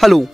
Hello,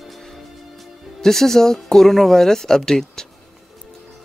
this is a coronavirus update.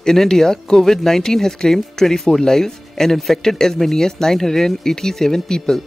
In India, COVID 19 has claimed 24 lives and infected as many as 987 people.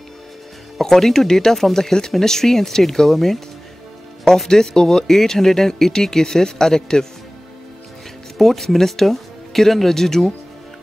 According to data from the Health Ministry and state governments, of this, over 880 cases are active. Sports Minister Kiran Rijiju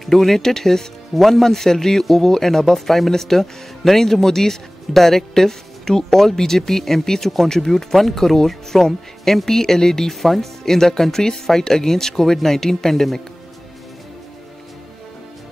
donated his one month salary over and above Prime Minister Narendra Modi's directive to all BJP MPs to contribute 1 crore from MPLAD funds in the country's fight against COVID-19 pandemic.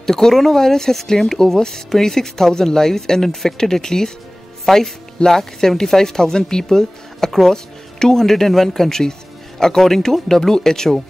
The coronavirus has claimed over 26,000 lives and infected at least 5,75,000 people across 201 countries, according to WHO.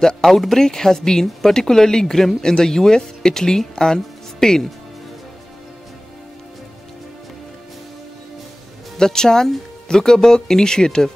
The outbreak has been particularly grim in the US, Italy, and Spain. The Chan Zuckerberg Initiative,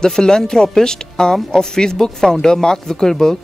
the philanthropist arm of Facebook founder Mark Zuckerberg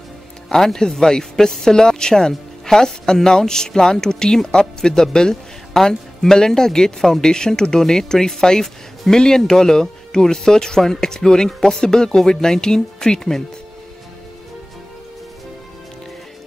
and his wife Priscilla Chan, has announced plan to team up with the Bill and Melinda Gates Foundation to donate $25 million to a research fund exploring possible COVID-19 treatments.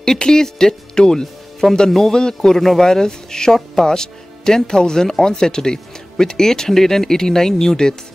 Italy's death toll from the novel coronavirus shot past 10,000 on Saturday, with 889 new deaths.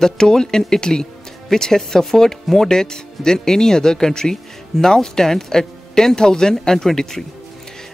The toll in Italy, which has suffered more deaths than any other country, now stands at 10,023.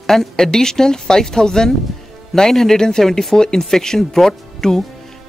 An additional 5,974 infection brought to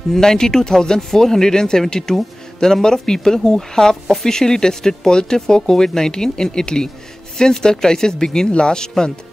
92,472 the number of people who have officially tested positive for COVID 19 in Italy since the crisis began last month.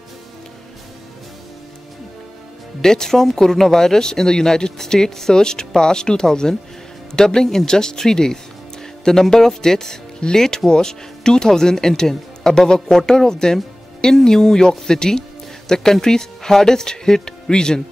Deaths from coronavirus in the United States surged past 2,000, doubling in just three days. The number of deaths late was 2010, above a quarter of them in New York City, the country's hardest hit region.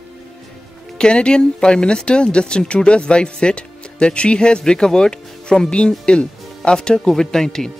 Canadian Prime Minister Justin Trudeau's wife said that she has recovered from being ill after COVID 19.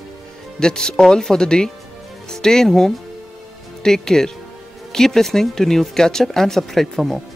That's all for the day. Stay in home. Take care. Keep listening to News Catch Up and subscribe for more.